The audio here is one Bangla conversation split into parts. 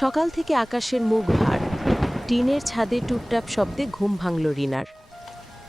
সকাল থেকে আকাশের মুখ ভার। টিনের ছাদে টুপটাপ শব্দে ঘুম ভাঙল রিনার।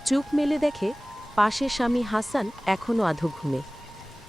চুপ মেলে দেখে পাশের স্বামী হাসান এখনও আধো ঘুমে।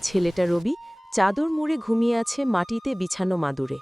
ছেলেটা রবি চাদর মুড়ে ঘুমিয়ে আছে মাটিতে বিছানো মাদুরে।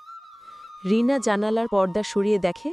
রিনা জানালার পর্দা সরিয়ে দেখে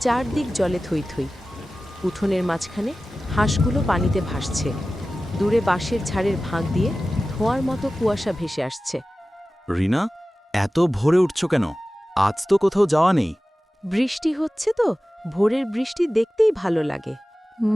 চারদিক জলে থই থই। উঠোনের মাঝখানে হাঁসগুলো পানিতে ভাসছে। দূরে বাঁশের ঝাড়ের ভাঁক দিয়ে ধোঁয়ার মতো কুয়াশা ভেসে আসছে। রিনা, এত ভোরে উঠছ কেন? আজ তো কোথাও যাওয়া নেই। বৃষ্টি হচ্ছে তো ভোরের বৃষ্টি দেখতেই ভালো লাগে।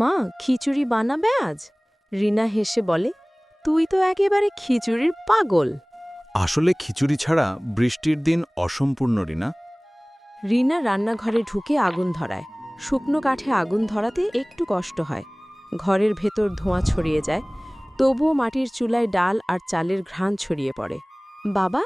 মা খিচুড়ি বানাবে আজ? রিনা হেসে বলে তুই তো একেবারে খিচুড়ির পাগল। আসলে খিচুড়ি ছাড়া বৃষ্টির দিন অসম্পূর্ণ রিনা। রিনা রান্নাঘরে ঢুকে আগুন ধরায়। শুকনো কাঠে আগুন ধরাতে একটু কষ্ট হয়। ঘরের ভেতর ধোঁয়া ছড়িয়ে যায়। তবুও মাটির চুলায় ডাল আর চালের ঘ্রাণ ছড়িয়ে পড়ে। বাবা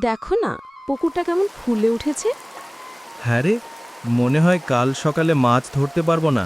দেখো না পুকুরটা কেমন ফুলে উঠেছে? হ্যাঁ রে মনে হয় কাল সকালে মাছ ধরতে পারব না।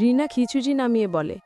রিনা খিচুড়ি নামিয়ে বলে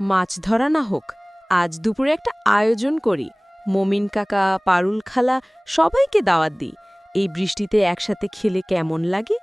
মাছ ধরা না হোক আজ দুপুরে একটা আয়োজন করি। মমিন কাকা পারুল খালা সবাইকে দাওয়াত দিই। এই বৃষ্টিতে একসাথে খেলে কেমন লাগে?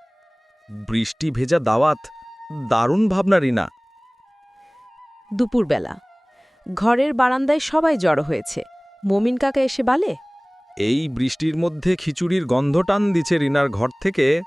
বৃষ্টি ভেজা দাওয়াত? দারুণ ভাবনা রিনা। দুপুরবেলা। ঘরের বারান্দায় সবাই জড়ো হয়েছে। মমিন কাকা এসে বলে এই বৃষ্টির মধ্যে খিচুড়ির গন্ধ টান দিছে রিনার ঘর থেকে।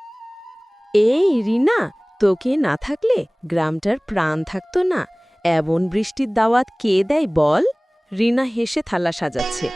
এই রিনা তোকে না থাকলে গ্রামটার প্রাণ থাকতো না। এমন বৃষ্টির দাওয়াত কে দেয় বল? রিনা হেসে থালা সাজাচ্ছে।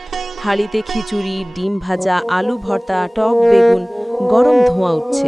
হাড়িতে খিচুড়ি ডিম ভাজা আলু ভর্তা টক বেগুন গরম ধোঁয়া উঠছে।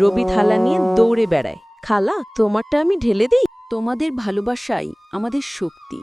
রবি থালা নিয়ে দৌড়ে বেড়ায়। খালা তোমারটা আমি ঢেলে দিই? তোমাদের ভালোবাসাই আমাদের শক্তি।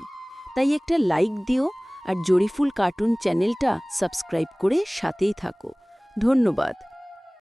তাই একটা লাইক দিও আর জরিফুল কার্টুন চ্যানেলটা সাবস্ক্রাইব করে সাথেই থাকো। ধন্যবাদ।